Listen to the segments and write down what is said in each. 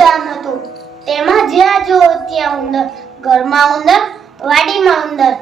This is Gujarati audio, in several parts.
ગામ હતું. તેમાં જ્યાં જો ત્યાં ઉંદર ઘરમાં ઉંદર, વાડીમાં ઉંદર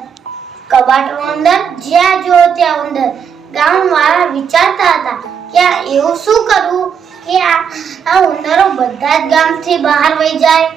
કબાટમાં ઉંદર જ્યાં જો ત્યાં ઉંદર, ગામવાળા વિચારતા હતા કે આ એવું શું કરવું કે આ આ ઉંદરો બધા જ ગામથી બહાર વહી જાય.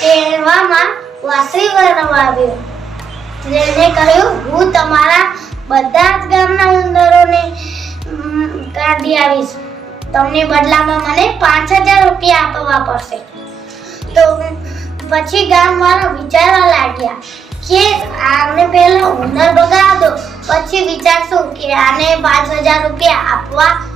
તેવામાં વાસરી વર્ણવા આવ્યો. તેને કહ્યું, હું તમારા બધા જ ગામના ઉંદરોને કાઢી આવીશ. તમને બદલામાં મને પાંચ હજાર રૂપિયા આપવા પડશે. તો પછી ગામવાળા વિચારવા લાગ્યા કે આને પહેલા હુનર બગાડો, પછી વિચારશું કે આને પાંચ હજાર રૂપિયા આપવા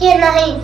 કે નહીં.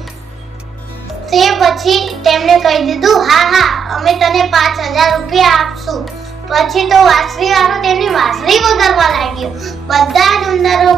તે પછી તેમણે કહી દીધું, હા હા, અમે તને પાંચ હજાર રૂપિયા આપશું. પછી તો વાંસળી વાળો તેમની વાંસળી વગાડવા લાગ્યો. બધા જ ઉંદરો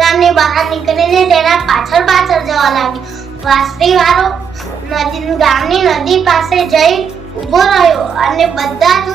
ગામની બહાર નીકળીને તેના પાછળ પાછળ જવા લાગ્યો. વાંસળી નદી ગામની નદી પાસે જઈ ઊભો રહ્યો અને બધા જ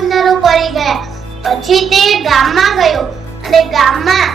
પડી ગયા. પછી તે ગામમાં ગયો અને ગામમાં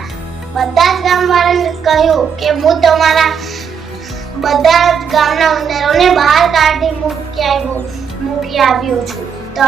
બધા જ ગામવાળાને કહ્યું કે હું તમારા બધા જ ગામના ઉંદરોને બહાર કાઢી મૂકી આવ્યો મૂકી આવ્યો છું. તો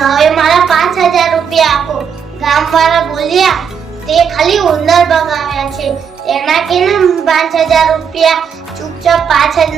હવે મારા પાંચ હજાર રૂપિયા આપો. ગામવાળા બોલ્યા, તે ખાલી ઉંદર બગાવ્યા છે. એના કે પાંચ હજાર રૂપિયા? ચૂપચાપ પાંચ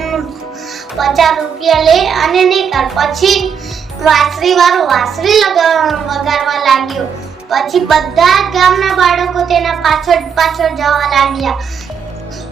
પચાસ રૂપિયા લે અને નીકળ પછી વાસરી વાળો વાસરી વગાડવા લાગ્યો. પછી બધા ગામના બાળકો તેના પાછળ પાછળ જવા લાગ્યા.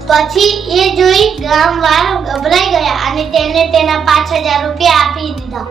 પછી એ જોઈ ગામ વાળા ગભરાઈ ગયા અને તેને તેના પાંચ હજાર રૂપિયા આપી દીધા.